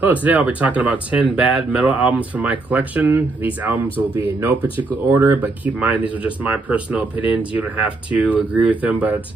Hello, today I'll be talking about 10 bad metal albums from my collection. These albums will be in no particular order, but keep in mind these are just my personal opinions. You don't have to agree with them, but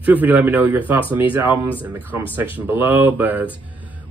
feel free to let me know your thoughts on these albums in the comment section below. But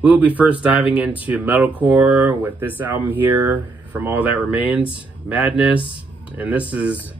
we'll be first diving into metalcore with this album here, From All That Remains, Madness. And this is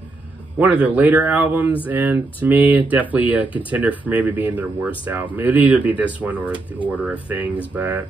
one of their later albums, and to me, definitely a contender for maybe being their worst album. It would either be this one or The Order of Things, but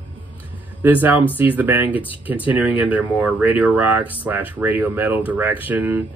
this album sees the band continuing in their more radio rock slash radio metal direction.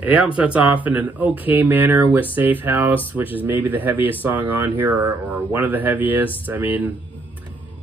The album starts off in an okay manner with Safe House, which is maybe the heaviest song on here, or, or one of the heaviest. I mean,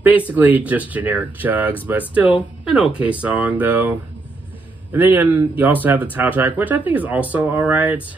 basically just generic chugs, but still an okay song though. And then you also have the title track, which I think is also alright.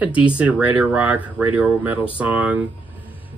A decent radio rock, radio metal song.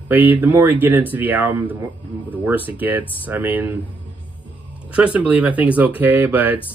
But the more you get into the album, the, more, the worse it gets. I mean, Trust and Believe I think is okay, but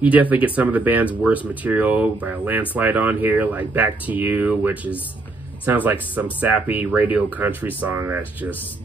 you definitely get some of the band's worst material by a landslide on here, like Back to You, which is sounds like some sappy radio country song that's just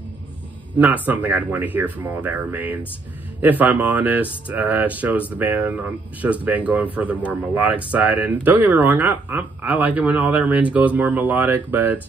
not something I'd want to hear from All That Remains. If I'm honest, uh, shows the band shows the band going for the more melodic side. And don't get me wrong, I, I, I like it when All That Remains goes more melodic, but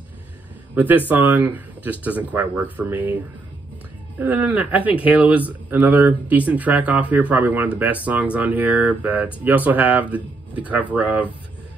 with this song, just doesn't quite work for me. And then I think Halo is another decent track off here, probably one of the best songs on here. But you also have the, the cover of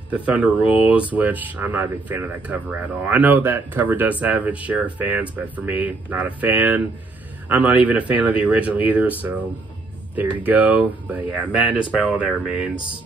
The Thunder Rolls, which I'm not a big fan of that cover at all. I know that cover does have its share of fans, but for me, not a fan. I'm not even a fan of the original either, so there you go. But yeah, Madness by All That Remains.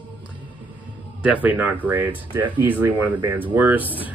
Definitely not great. De easily one of the band's worst.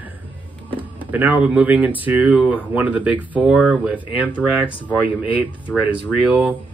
But now we're moving into one of the big four with Anthrax, Volume 8, The Threat is Real.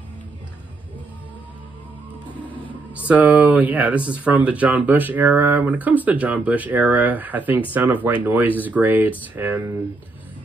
So, yeah, this is from the John Bush era. When it comes to the John Bush era, I think Sound of White Noise is great, and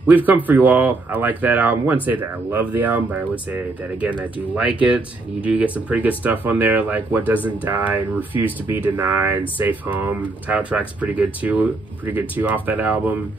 We've Come For You All, I like that album. I wouldn't say that I love the album, but I would say that, again, I do like it. You do get some pretty good stuff on there, like What Doesn't Die and Refuse to Be Denied and Safe Home. Title track's pretty good, too. Pretty good, too, off that album.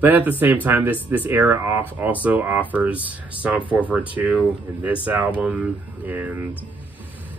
But at the same time, this this era off also offers Stomp 442 in this album, and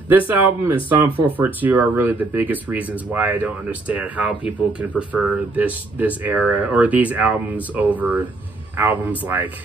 this album and Stomp 442 are really the biggest reasons why I don't understand how people can prefer this this era or these albums over albums like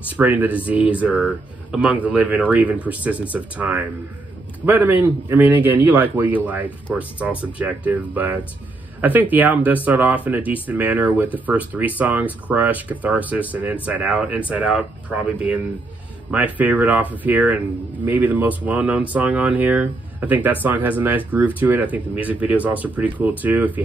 Spreading the Disease or Among the Living or even Persistence of Time. But I mean, I mean, again, you like what you like. Of course, it's all subjective, but I think the album does start off in a decent manner with the first three songs, Crush, Catharsis, and Inside Out. Inside Out probably being my favorite off of here and maybe the most well-known song on here. I think that song has a nice groove to it. I think the music video is also pretty cool too. If you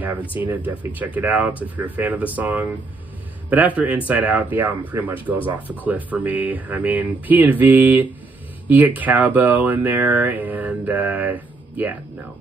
haven't seen it, definitely check it out if you're a fan of the song. But after Inside Out, the album pretty much goes off the cliff for me. I mean, P and V, you get cowbell in there, and uh, yeah, no,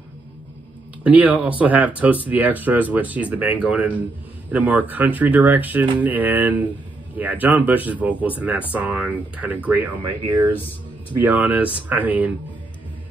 and you also have Toast to the Extras, which sees the band going in, in a more country direction. And yeah, John Bush's vocals in that song kind of grate on my ears, to be honest. I mean,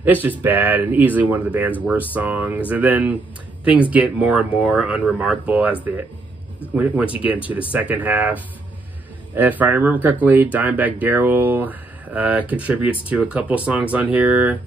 it's just bad and easily one of the band's worst songs. And then things get more and more unremarkable as the once you get into the second half. If I remember correctly, Dimebag Darrell uh, contributes to a couple songs on here.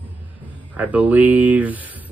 I believe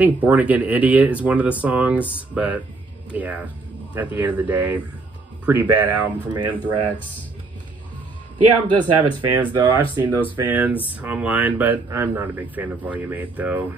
think Born Again Idiot is one of the songs, but yeah, at the end of the day, pretty bad album from Anthrax. The album does have its fans though. I've seen those fans online, but I'm not a big fan of Volume 8 though.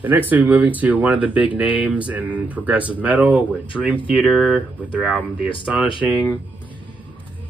The next we'll be moving to one of the big names in progressive metal with Dream Theater with their album The Astonishing,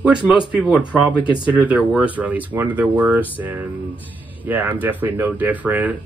which most people would probably consider their worst or at least one of their worst and yeah, I'm definitely no different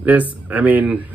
this, I mean,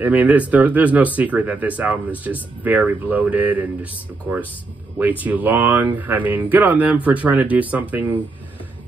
I mean, this there, there's no secret that this album is just very bloated and just, of course, way too long. I mean, good on them for trying to do something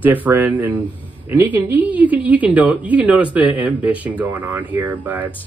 different, and and you can you can you can do you can notice the ambition going on here, but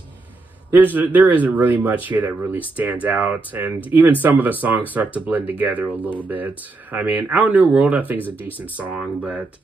there's there isn't really much here that really stands out, and even some of the songs start to blend together a little bit. I mean, Our New World I think is a decent song, but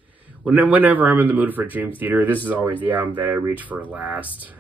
whenever I'm in the mood for Dream Theater, this is always the album that I reach for last.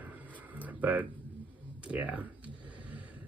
But yeah.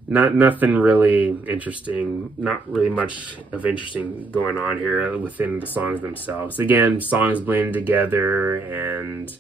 not nothing really interesting, not really much of interesting going on here within the songs themselves. Again, songs blend together, and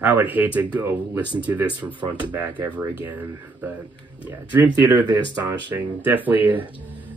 I would hate to go listen to this from front to back ever again. But yeah, Dream Theater, The Astonishing, definitely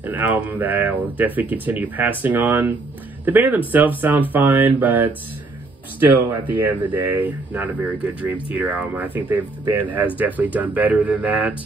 an album that I'll definitely continue passing on. The band themselves sound fine, but still, at the end of the day, not a very good Dream Theater album. I think the band has definitely done better than that.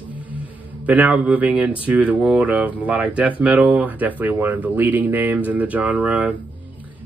But now we're moving into the world of melodic death metal, definitely one of the leading names in the genre.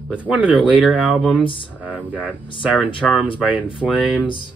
With one of their later albums, uh, we got Siren Charms by In Flames.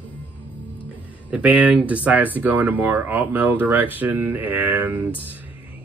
The band decides to go in a more alt metal direction, and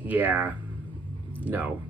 yeah, no.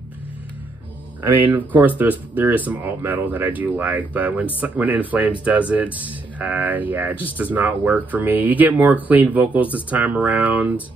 I mean, of course, there's there is some alt metal that I do like, but when when In Flames does it, uh, yeah, it just does not work for me. You get more clean vocals this time around.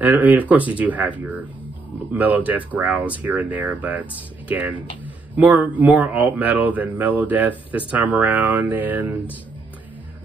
And I mean, of course, you do have your melodeath growls here and there, but again, more more alt metal than melodeath this time around. And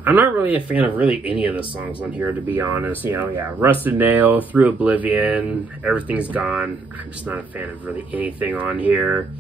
I'm not really a fan of really any of the songs on here, to be honest. You know, yeah, Rusted Nail, Through Oblivion, Everything's Gone. I'm just not a fan of really anything on here.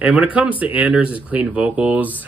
And when it comes to Anders' his clean vocals,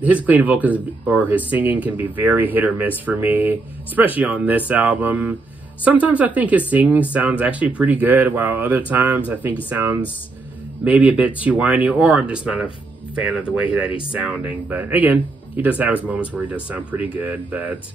his clean vocals or his singing can be very hit or miss for me, especially on this album. Sometimes I think his singing sounds actually pretty good, while other times I think he sounds maybe a bit too whiny, or I'm just not a fan of the way that he's sounding. But again, he does have his moments where he does sound pretty good, but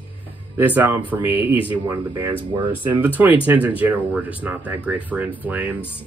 this album for me, easy one of the band's worst. And the 2010s in general were just not that great for In Flames.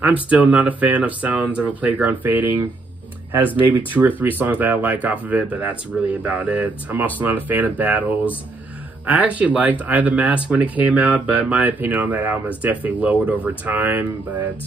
I'm still not a fan of Sounds of a Playground Fading. Has maybe two or three songs that I like off of it, but that's really about it. I'm also not a fan of Battles. I actually liked I the Mask when it came out, but my opinion on that album has definitely lowered over time. But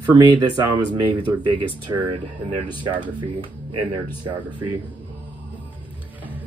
for me, this album is maybe their biggest turd in their discography. In their discography.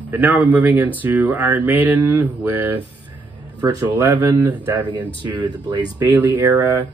But now we're moving into Iron Maiden with Virtual Eleven, diving into the Blaze Bayley era.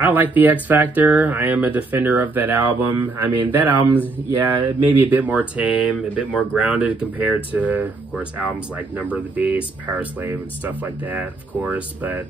I like the X Factor. I am a defender of that album. I mean, that album's, yeah, maybe a bit more tame, a bit more grounded compared to, of course, albums like Number of the Beast, Power Slave, and stuff like that, of course. But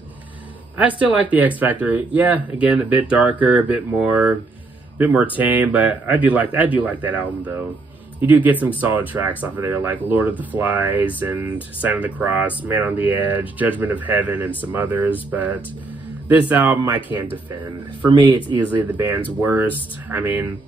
I still like the X Factor. Yeah, again, a bit darker, a bit more, a bit more tame. But I do like, I do like that album though. You do get some solid tracks off of there, like Lord of the Flies and Sign of the Cross, Man on the Edge, Judgment of Heaven, and some others. But this album I can't defend. For me, it's easily the band's worst. I mean,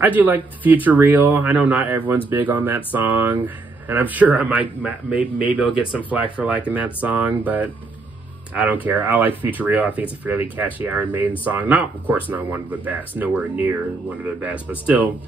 I do like Futureal. I know not everyone's big on that song, and I'm sure I might maybe maybe I'll get some flack for liking that song, but I don't care. I like Futureal. I think it's a fairly catchy Iron Maiden song. Not, of course, not one of the best. Nowhere near one of the best, but still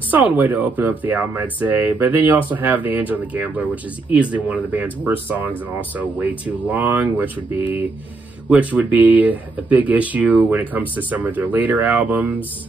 solid way to open up the album, I'd say. But then you also have The Angel and the Gambler, which is easily one of the band's worst songs and also way too long, which would be which would be a big issue when it comes to some of their later albums.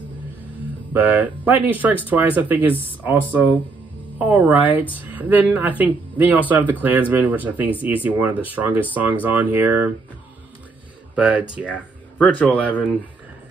But Lightning Strikes Twice, I think, is also all right. Then I think then you also have The Clansman, which I think is easily one of the strongest songs on here. But yeah, Virtual Eleven,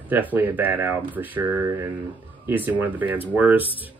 definitely a bad album for sure, and easily one of the band's worst.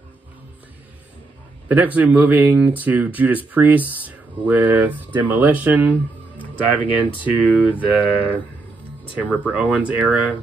But next we're moving to Judas Priest with Demolition diving into the Tim Ripper Owens era.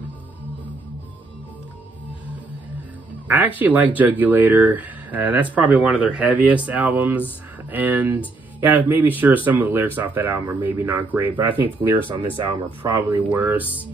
I actually like Jugulator. Uh, that's probably one of their heaviest albums. And yeah, maybe sure some of the lyrics off that album are maybe not great, but I think the lyrics on this album are probably worse.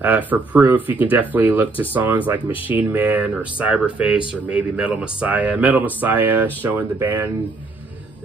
Uh, for proof, you can definitely look to songs like Machine Man or Cyberface or maybe Metal Messiah. Metal Messiah showing the band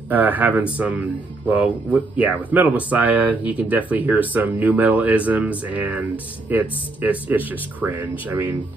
uh, having some, well, yeah, with Metal Messiah, you can definitely hear some nu metal isms, and it's it's it's just cringe. I mean,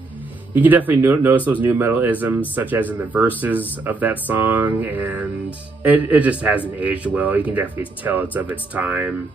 you can definitely notice those nu metal isms, such as in the verses of that song, and it, it just hasn't aged well. You can definitely tell it's of its time.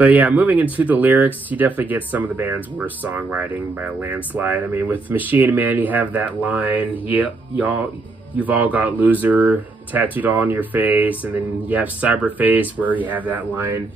But yeah, moving into the lyrics, you definitely get some of the band's worst songwriting by a landslide. I mean, with Machine Man, you have that line, y'all, you've all got loser tattooed all on your face, and then you have Cyberface where you have that line,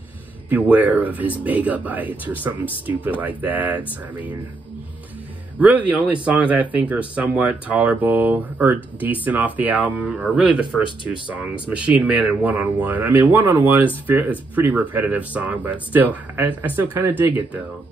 beware of his megabytes or something stupid like that. I mean, really the only songs I think are somewhat tolerable or decent off the album are really the first two songs, Machine Man and One on One. I mean, One on One is is pretty repetitive song, but still, I, I still kind of dig it though.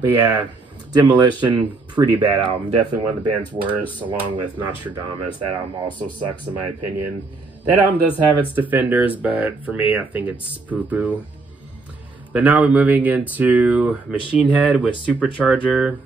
But yeah, Demolition, pretty bad album. Definitely one of the band's worst, along with Nostradamus. That album also sucks in my opinion. That album does have its defenders, but for me, I think it's poo-poo. But now we're moving into Machine Head with Supercharger.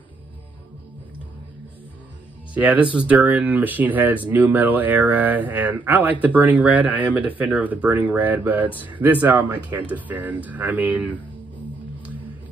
So yeah, this was during Machine Head's nu metal era, and I like the Burning Red. I am a defender of the Burning Red, but this album I can't defend. I mean,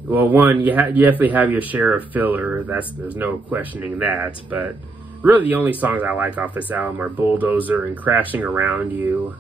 well, one, you, ha- you definitely have your share of filler. That's there's no questioning that. But really, the only songs I like off this album are "Bulldozer" and "Crashing Around You."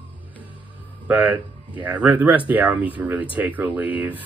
But yeah, the rest of the album you can really take or leave.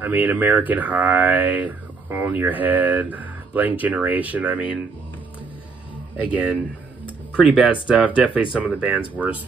I mean, American High, All in Your Head, Blank Generation. I mean, again, pretty bad stuff. Definitely some of the band's worst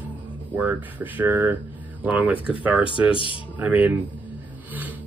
work for sure, along with Catharsis. I mean,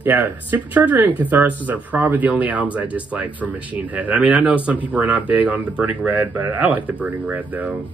yeah, Supercharger and Catharsis are probably the only albums I dislike from Machine Head. I mean, I know some people are not big on the Burning Red, but I like the Burning Red though.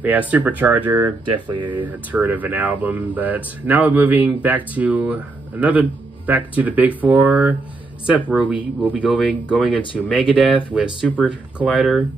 But yeah, Supercharger, definitely a turd of an album. But now we're moving back to another, back to the Big Four, except where we will be going going into Megadeth with Super Collider.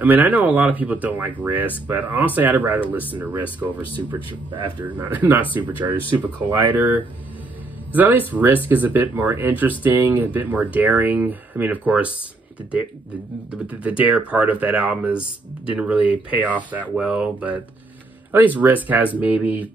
I mean, I know a lot of people don't like Risk, but honestly, I'd rather listen to Risk over Super after not not Supercharger, Super Collider. Because at least Risk is a bit more interesting, a bit more daring. I mean, of course, the the, the, the dare part of that album is didn't really pay off that well, but at least Risk has maybe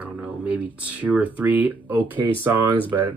I don't know, maybe two or three okay songs, but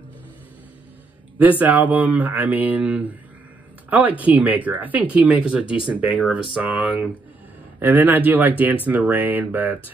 this album, I mean, I like Keymaker. I think Keymaker's a decent banger of a song. And then I do like Dance in the Rain, but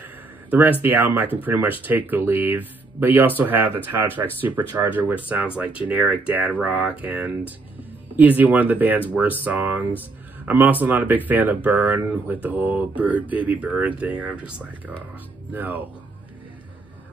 the rest of the album I can pretty much take or leave. But you also have the title track Supercharger, which sounds like generic dad rock and easily one of the band's worst songs. I'm also not a big fan of Burn with the whole bird baby bird thing. I'm just like, oh no.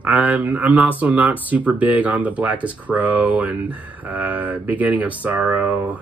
I'm I'm also not super big on the Blackest Crow and uh, Beginning of Sorrow.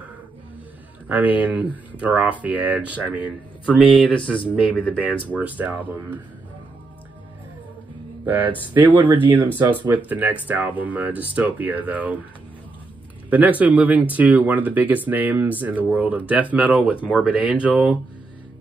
I mean, or Off the Edge. I mean, for me, this is maybe the band's worst album. But they would redeem themselves with the next album, uh, Dystopia, though. But next we're moving to one of the biggest names in the world of death metal with Morbid Angel,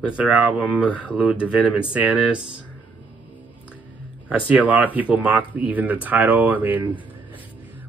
with their album Illud Divinum Insanus. I see a lot of people mock even the title. I mean,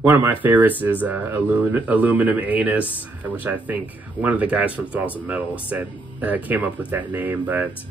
one of my favorites is uh, Aluminum Anus, which I think one of the guys from Thralls of Metal said uh, came up with that name. But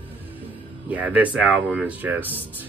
yeah, this album is just.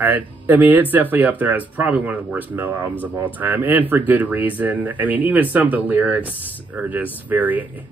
I, I mean, it's definitely up there as probably one of the worst metal albums of all time, and for good reason. I mean, even some of the lyrics are just very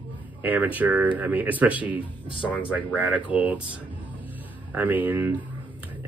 amateur. I mean, especially songs like Radicals. I mean,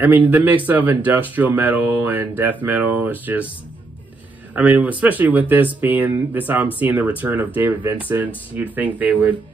I mean, the mix of industrial metal and death metal is just. I mean, especially with this being this album, seeing the return of David Vincent, you'd think they would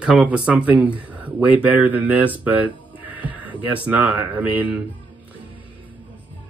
come up with something way better than this, but I guess not. I mean,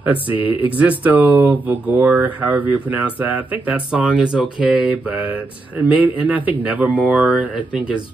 let's see, Existo Vulgor, however you pronounce that. I think that song is okay, but and maybe and I think Nevermore I think is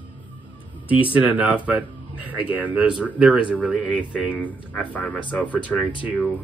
decent enough, but again, there's there isn't really anything I find myself returning to.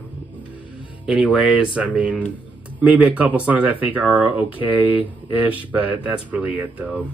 Anyways, I mean, maybe a couple songs I think are okay-ish, but that's really it though.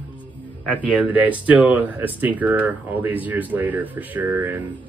At the end of the day, still a stinker all these years later for sure. And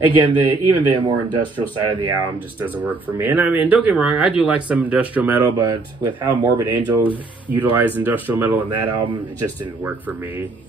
again, the even the more industrial side of the album just doesn't work for me. And I mean, don't get me wrong, I do like some industrial metal, but with how Morbid Angel utilized industrial metal in that album, it just didn't work for me.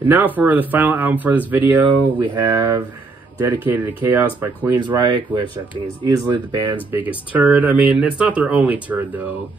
And now for the final album for this video, we have Dedicated to Chaos by Queensryche, which I think is easily the band's biggest turd. I mean, it's not their only turd, though.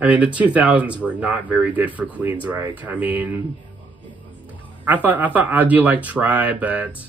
I mean, the 2000s were not very good for Queensryche. I mean, I thought I thought I do like Tribe, but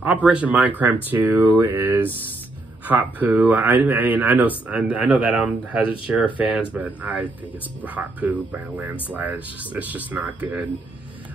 Operation Mindcrime 2 is hot poo. I, I mean, I know I know that album has its share of fans, but I think it's hot poo by a landslide. It's just it's just not good.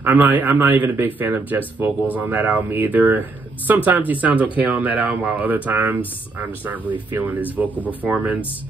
I'm not I'm not even a big fan of Jeff's vocals on that album either. Sometimes he sounds okay on that album, while other times I'm just not really feeling his vocal performance.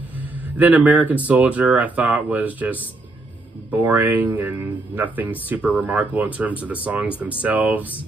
Then American Soldier I thought was just boring and nothing super remarkable in terms of the songs themselves.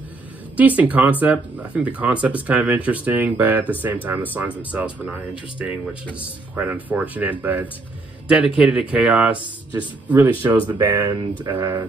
Decent concept. I think the concept is kind of interesting, but at the same time, the songs themselves were not interesting, which is quite unfortunate. But dedicated to chaos just really shows the band. Uh,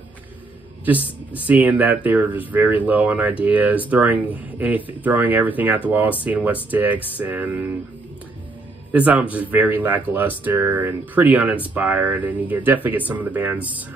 just seeing that they were just very low on ideas, throwing anything, throwing everything at the wall, seeing what sticks, and this album's just very lackluster and pretty uninspired. And you get definitely get some of the band's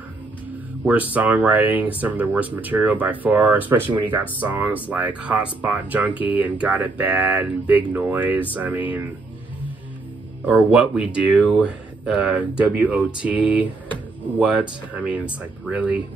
worst songwriting, some of their worst material by far, especially when you got songs like Hotspot Junkie and Got It Bad and Big Noise. I mean, or What We Do, uh, W-O-T, What? I mean, it's like, really?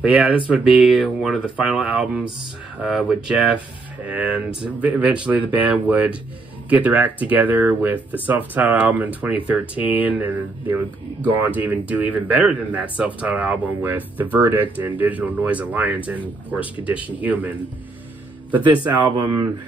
But yeah, this would be one of the final albums uh, with Jeff, and eventually the band would get their act together with the self-titled album in 2013, and they would go on to even do even better than that self-titled album with The Verdict and Digital Noise Alliance, and of course Condition Human. But this album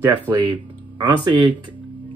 definitely, honestly,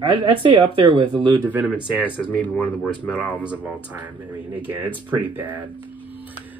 I'd, I'd say up there with the Venom Insanus as maybe one of the worst metal albums of all time. I mean, again, it's pretty bad.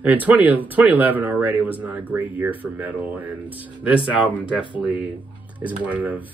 I mean, 20, 2011 already was not a great year for metal, and this album definitely is one of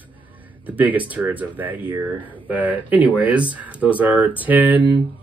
the biggest turds of that year. But anyways, those are 10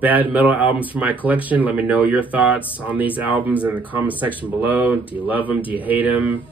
bad metal albums from my collection. Let me know your thoughts on these albums in the comment section below. Do you love them? Do you hate them?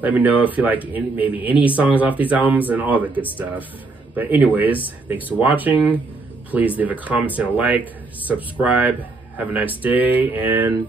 Let me know if you like any, maybe any songs off these albums and all the good stuff. But anyways, thanks for watching. Please leave a comment and a like, subscribe, have a nice day and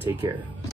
take care.